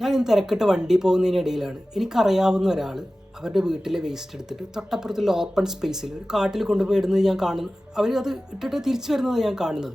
ഞാൻ ഇന്ന് തിരക്കിട്ട് വണ്ടി പോകുന്നതിനിടയിലാണ്. എനിക്കറിയാവുന്ന ഒരാൾ അവരുടെ വീട്ടിലെ വേസ്റ്റ് എടുത്തിട്ട് തൊട്ടപ്പുറത്തുള്ള ഓപ്പൺ സ്പേസിൽ ഒരു കാട്ടിൽ കൊണ്ടുപോയി ഇടുന്നത് ഞാൻ കാണുന്നു അവർ അത് ഇട്ടിട്ട് തിരിച്ചു വരുന്നത് ഞാൻ കാണുന്നത്.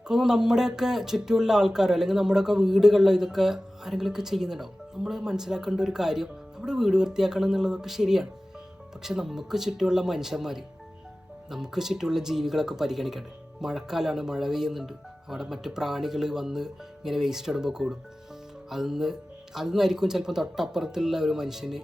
അപ്പോൾ നമ്മുടെയൊക്കെ ചുറ്റുമുള്ള ആൾക്കാരോ അല്ലെങ്കിൽ നമ്മുടെയൊക്കെ വീടുകളിലോ ഇതൊക്കെ ആരെങ്കിലുമൊക്കെ ചെയ്യുന്നുണ്ടാവും. നമ്മൾ മനസ്സിലാക്കേണ്ട ഒരു കാര്യം നമ്മുടെ വീട് വൃത്തിയാക്കണം എന്നുള്ളതൊക്കെ ശരിയാണ്. പക്ഷെ നമുക്ക് ചുറ്റുമുള്ള മനുഷ്യന്മാർ നമുക്ക് ചുറ്റുമുള്ള ജീവികളൊക്കെ പരിഗണിക്കണ്ടേ? മഴക്കാലമാണ് മഴ പെയ്യുന്നുണ്ട്. അവിടെ മറ്റു പ്രാണികൾ വന്ന് ഇങ്ങനെ വേസ്റ്റ് ഇടുമ്പോൾ കൂടും. അതിന്ന് അതിൽ നിന്നായിരിക്കും ചിലപ്പോൾ തൊട്ടപ്പുറത്തുള്ള ഒരു മനുഷ്യന്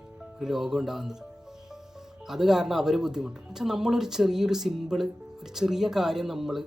ഒരു രോഗം ഉണ്ടാകുന്നത് അത് കാരണം അവർ ബുദ്ധിമുട്ടും. വെച്ചാൽ നമ്മളൊരു ചെറിയൊരു സിമ്പിൾ ഒരു ചെറിയ കാര്യം നമ്മൾ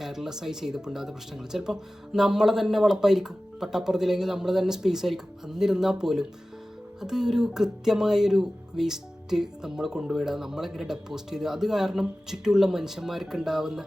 കെയർലെസ് ആയി ചെയ്തിട്ടുണ്ടാകുന്ന പ്രശ്നങ്ങൾ ചിലപ്പോൾ നമ്മളെ തന്നെ വളപ്പായിരിക്കും. തൊട്ടപ്പുറത്തില്ലെങ്കിൽ നമ്മൾ തന്നെ സ്പേസ് ആയിരിക്കും എന്നിരുന്നാൽ പോലും അത് ഒരു കൃത്യമായൊരു വേസ്റ്റ് നമ്മൾ കൊണ്ടുപോയിടുക നമ്മളെങ്ങനെ ഡെപ്പോസിറ്റ് ചെയ്ത്. അത് കാരണം ചുറ്റുമുള്ള മനുഷ്യന്മാർക്ക് ഉണ്ടാവുന്ന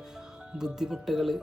ബുദ്ധിമുട്ടുകൾ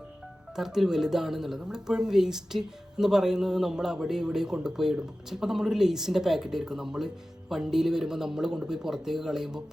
തരത്തിൽ വലുതാണെന്നുള്ളത്. നമ്മളെപ്പോഴും വേസ്റ്റ് എന്ന് പറയുന്നത് നമ്മൾ അവിടെ ഇവിടെ കൊണ്ടുപോയി ഇടുമ്പോൾ ചിലപ്പോൾ നമ്മളൊരു ലേസിന്റെ പാക്കറ്റ് ആയിരിക്കും. നമ്മൾ വണ്ടിയിൽ വരുമ്പോൾ നമ്മൾ കൊണ്ടുപോയി പുറത്തേക്ക് കളയുമ്പോൾ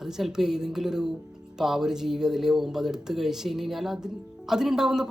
അത് ചിലപ്പോൾ ഏതെങ്കിലും ഒരു പാവൊരു ജീവി അതിലേ പോകുമ്പോൾ അതെടുത്ത് കഴിച്ച് കഴിഞ്ഞാൽ അതിന് അതിനുണ്ടാവുന്ന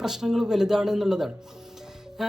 പ്രശ്നങ്ങൾ വലുതാണ് എന്നുള്ളതാണ്.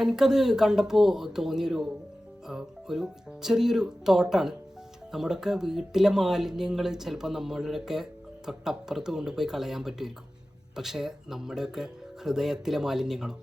എനിക്കത് കണ്ടപ്പോൾ തോന്നിയൊരു ഒരു ചെറിയൊരു തോട്ടാണ്. നമ്മുടെയൊക്കെ വീട്ടിലെ മാലിന്യങ്ങൾ ചിലപ്പോൾ നമ്മളുടെയൊക്കെ തൊട്ടപ്പുറത്ത് കൊണ്ടുപോയി കളയാൻ പറ്റുമായിരിക്കും. പക്ഷേ നമ്മുടെയൊക്കെ ഹൃദയത്തിലെ മാലിന്യങ്ങളോ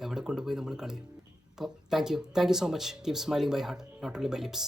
എവിടെ കൊണ്ടുപോയി നമ്മൾ കളയും? അപ്പോൾ thank you thank you so much keep smiling by heart not only by lips